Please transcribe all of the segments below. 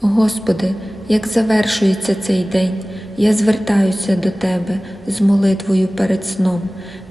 Господи, як завершується цей день, я звертаюся до Тебе з молитвою перед сном.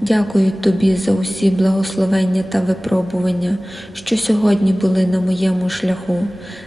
Дякую Тобі за усі благословення та випробування, що сьогодні були на моєму шляху.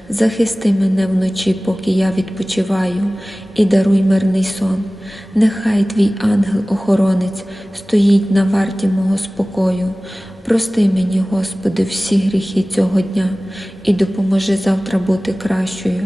Захисти мене вночі, поки я відпочиваю, і даруй мирний сон. Нехай Твій ангел-охоронець стоїть на варті мого спокою. Прости мені, Господи, всі гріхи цього дня і допоможи завтра бути кращою.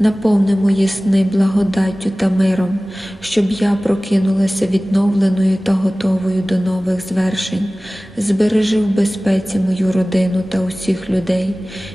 Наповни мої сни благодаттю та миром, щоб я прокинулася відновленою та готовою до нових звершень. Збережи в безпеці мою родину та усіх людей.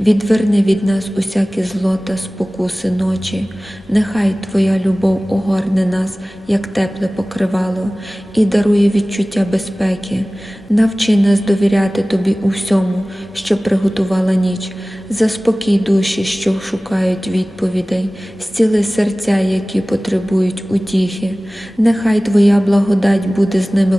Відверни від нас усяке зло та спокуси ночі. Нехай Твоя любов огорне нас, як тепле покривало, і дарує відчуття безпеки. Навчи нас довіряти Тобі у всьому, що приготувала ніч. Заспокій душі, що шукають відповідей, зціли серця, які потребують утіхи. Нехай Твоя благодать буде з ними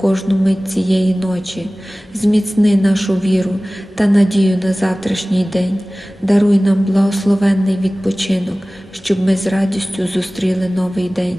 кожну мить цієї ночі. Зміцни нашу віру та надію на завтрашній день. Даруй нам благословенний відпочинок, щоб ми з радістю зустріли новий день.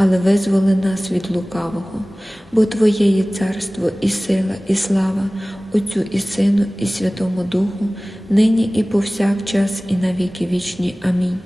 але визволи нас від лукавого, бо Твоє є царство, і сила, і слава, Отцю і Сину, і Святому Духу, нині і повсякчас, і навіки вічні. Амінь.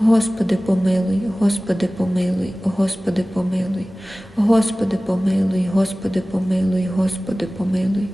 Господи помилуй, Господи помилуй, Господи помилуй, Господи помилуй, Господи помилуй, Господи помилуй,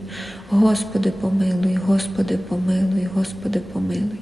Господи помилуй, Господи помилуй, Господи помилуй,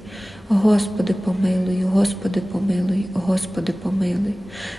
Господи помилуй, Господи помилуй, Господи помилуй.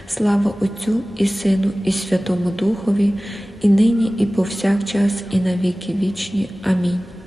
Слава Отцю і Сину, і Святому Духові, і нині, і повсякчас, і на віки вічні. Амінь.